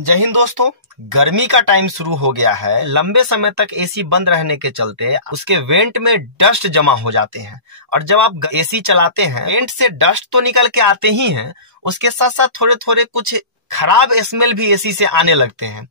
जय हिंद दोस्तों। गर्मी का टाइम शुरू हो गया है। लंबे समय तक एसी बंद रहने के चलते उसके वेंट में डस्ट जमा हो जाते हैं। और जब आप एसी चलाते हैं वेंट से डस्ट तो निकल के आते ही हैं, उसके साथ साथ थोड़े थोड़े कुछ खराब स्मेल भी एसी से आने लगते हैं।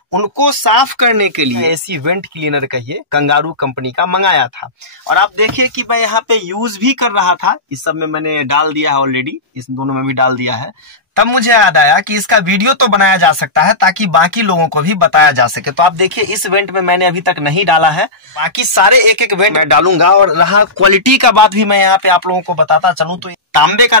उनको साफ़ करने के लिए एसी वेंट क्लीनर कहिए, कंगारू कंपनी का मंगाया था। और आप देखिए कि मैं यहाँ पे यूज़ भी कर रहा था। इस सब में मैंने डाल दिया है ऑलरेडी इस दोनों में भी डाल दिया है। तब मुझे याद आया कि इसका वीडियो तो बनाया जा सकता है ताकि बाकी लोगों को भी बताया जा सके। तो आप देखिए, इस वेंट में मैंने अभी तक नहीं डाला है। बाकी सारे एक एक वेंट मैं डालूँगा और रहा क्वालिटी का बात भी मैं यहाँ पे आप लोगों को बताता चलूँ तो तांबे का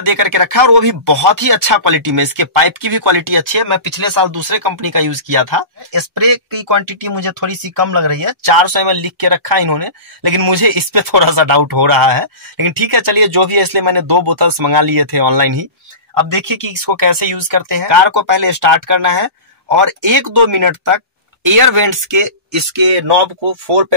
दे करके रखा और वो भी बहुत ही अच्छा क्वालिटी में। इसके पाइप की भी क्वालिटी अच्छी है। मैं पिछले साल दूसरे कंपनी का यूज़ किया था। स्प्रे की क्वांटिटी मुझे थोड़ी सी कम लग रही है। चार सौ लिख के रखा इन्होंने, लेकिन मुझे इस पे थोड़ा सा डाउट हो रहा है। लेकिन ठीक है, चलिए जो भी है, इसलिए मैंने दो बोतल्स मंगा लिए थे ऑनलाइन ही। अब देखिए कि इसको कैसे यूज़ करते हैं। कार को पहले स्टार्ट करना है और एक दो मिनट तक एयर वेंट्स के, इसके नॉब को फोर पे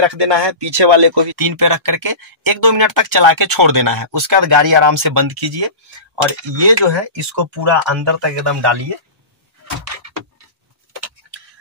रख देना है, पीछे वाले को भी तीन पे रख करके एक दो मिनट तक चला के छोड़ देना है। उसके बाद गाड़ी आराम से बंद कीजिए और ये जो है, इसको पूरा अंदर तक एकदम डालिए।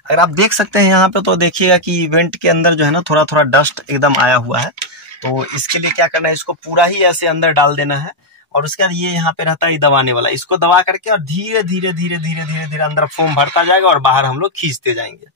अगर आप देख सकते हैं यहाँ पे तो देखिएगा कि इवेंट के अंदर जो है ना थोड़ा थोड़ा डस्ट एकदम आया हुआ है। तो इसके लिए क्या करना है, इसको पूरा ही ऐसे अंदर डाल देना है। और उसके बाद ये यहाँ पे रहता है दबाने वाला। इसको दबा करके और धीरे धीरे धीरे धीरे धीरे धीरे अंदर फोम भरता जाएगा और बाहर हम लोग खींचते जाएँगे।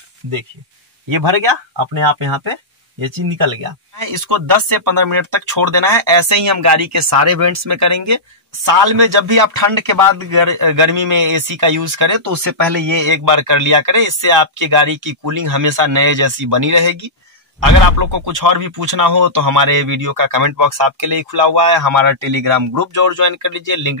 देखिए ये भर गया अपने आप यहाँ पे ये चीज़ निकल गया। इसको 10 से 15 मिनट तक छोड़ देना है ऐसे ही हम गाड़ी के सारे वेंट्स में करेंगे। साल में जब भी आप ठंड के बाद गर, गर्मी में एसी का यूज़ करें तो उससे पहले ये एक बार कर लिया करें इससे आपकी गाड़ी की कूलिंग हमेशा नए जैसी बनी रहेगी। अगर आप लोग को कुछ और भी पूछना हो तो हमारे वीडियो का कमेंट बॉक्स आपके लिए खुला हुआ है। हमारा टेलीग्राम ग्रुप ज़रूर ज्वाइन कर लीजिए लिंक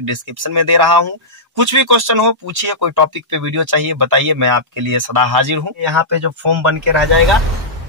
डिस्क्रिप्शन में दे रहा हूँ। कुछ भी क्वेश्चन हो, पूछिए, कोई टॉपिक पे वीडियो चाहिए, बताइए, मैं आपके लिए सदा हाजिर हूँ। यहाँ पे जो फॉर्म बन के रह जाएगा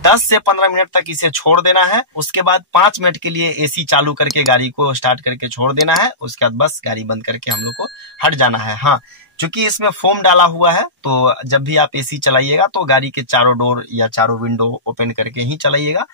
10 से 15 मिनट तक इसे छोड़ देना है। उसके बाद पाँच मिनट के लिए एसी चालू करके गाड़ी को स्टार्ट करके छोड़ देना है। उसके बाद बस गाड़ी बंद करके हम लोग को हट जाना है। हाँ क्योंकि इसमें फोम डाला हुआ है तो जब भी आप एसी चलाइएगा तो गाड़ी के चारों डोर या चारों विंडो ओपन करके ही चलाइएगा।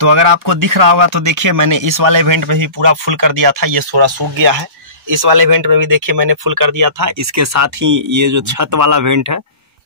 तो अगर आपको दिख रहा होगा तो देखिए, मैंने इस वाले इवेंट में भी पूरा फुल कर दिया था, ये थोड़ा सूख गया है। इस वाले इवेंट में भी देखिए, मैंने फुल कर दिया था। इसके साथ ही ये जो छत वाला इवेंट है,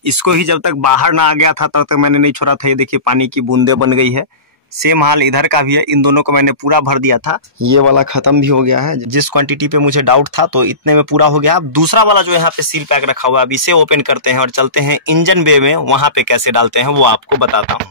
इसको ही जब तक बाहर ना आ गया था, तब तक मैंने नहीं छोड़ा था। ये देखिए, पानी की बूंदे बन गई है। सेम हाल इधर का भी है। इन दोनों को मैंने पूरा भर दिया था। ये वाला खत्म भी हो गया है। जिस क्वांटिटी पे मुझे डाउट था तो इतने में पूरा हो गया। अब दूसरा वाला जो यहाँ पे सील पैक रखा हुआ है अब इसे ओपन करते हैं और चलते हैं इंजन बे में। वहाँ पे कैसे डालते हैं वो आपको बताता हूँ।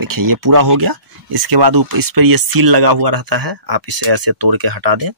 देखिए ये पूरा हो गया। इसके बाद इस पर ये सील लगा हुआ रहता है। आप इसे ऐसे तोड़ के हटा दें।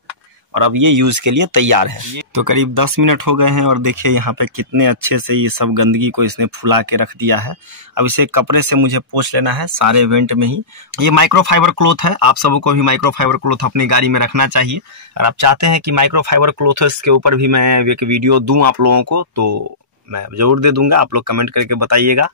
और अब ये यूज़ के लिए तैयार है। तो करीब दस मिनट हो गए हैं और देखिए यहाँ पे कितने अच्छे से ये सब गंदगी को इसने फुला के रख दिया है। अब इसे कपड़े से मुझे पोछ लेना है सारे इवेंट में ही। ये माइक्रो फाइबर क्लोथ है। आप सबों को भी माइक्रो फाइबर क्लोथ अपनी गाड़ी में रखना चाहिए। और आप चाहते हैं कि माइक्रो फाइबर क्लोथ के ऊपर भी मैं एक वीडियो दूँ आप लोगों को तो मैं ज़रूर दे दूँगा। आप लोग कमेंट करके बताइएगा।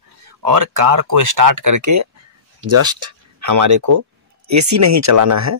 और कार को स्टार्ट करके जस्ट हमारे को एसी नहीं चलाना है।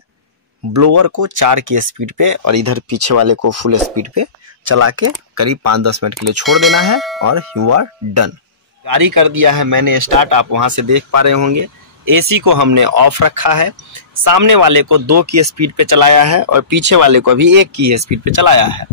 ब्लोअर को चार की स्पीड पे और इधर पीछे वाले को फुल स्पीड पे चला के करीब पाँच दस मिनट के लिए छोड़ देना है और यू आर डन। गाड़ी कर दिया है मैंने स्टार्ट, आप वहाँ से देख पा रहे होंगे। एसी को हमने ऑफ़ रखा है। सामने वाले को दो की स्पीड पे चलाया है और पीछे वाले को भी एक की स्पीड पे चलाया है।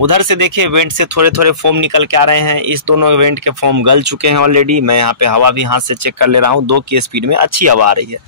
उधर से देखिए वेंट से थोड़े थोड़े फोम निकल के आ रहे हैं। इस दोनों वेंट के फोम गल चुके हैं ऑलरेडी मैं यहाँ पे हवा भी हाथ से चेक कर ले रहा हूँ। दो की स्पीड में अच्छी हवा आ रही है।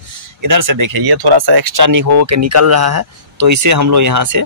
इधर से देखिए, ये थोड़ा सा एक्स्ट्रा नहीं हो के निकल रहा है तो इसे हम लोग यहाँ से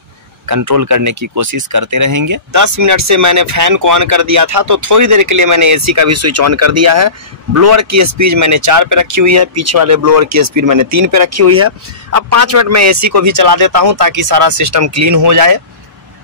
कंट्रोल करने की कोशिश करते रहेंगे। 10 मिनट से मैंने फ़ैन को ऑन कर दिया था तो थोड़ी देर के लिए मैंने एसी का भी स्विच ऑन कर दिया है। ब्लोअर की स्पीड मैंने चार पे रखी हुई है, पीछे वाले ब्लोअर की स्पीड मैंने तीन पे रखी हुई है। अब पाँच मिनट में एसी को भी चला देता हूँ, ताकि सारा सिस्टम क्लीन हो जाए।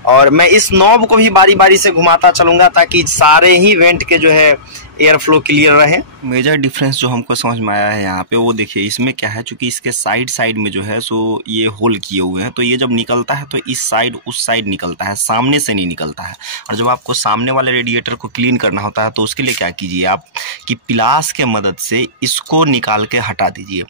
और मैं इस नॉब को भी बारी बारी से घुमाता चलूँगा, ताकि सारे ही वेंट के जो है एयर फ्लो क्लियर रहे। मेजर डिफरेंस जो हमको समझ में आया है यहाँ पे, वो देखिए, इसमें क्या है, चूँकि इसके साइड साइड में जो है सो ये होल किए हुए हैं तो ये जब निकलता है तो इस साइड उस साइड निकलता है, सामने से नहीं निकलता है। और जब आपको सामने वाले रेडिएटर को क्लीन करना होता है तो उसके लिए क्या कीजिए आप, कि पिलास के मदद से इसको निकाल के हटा दीजिए।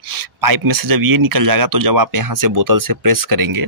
पाइप में से जब ये निकल जाएगा तो जब आप यहाँ से बोतल से प्रेस करेंगे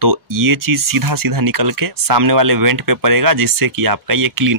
तो ये चीज़ सीधा सीधा निकल के सामने वाले वेंट पे पड़ेगा, जिससे कि आपका ये क्लीन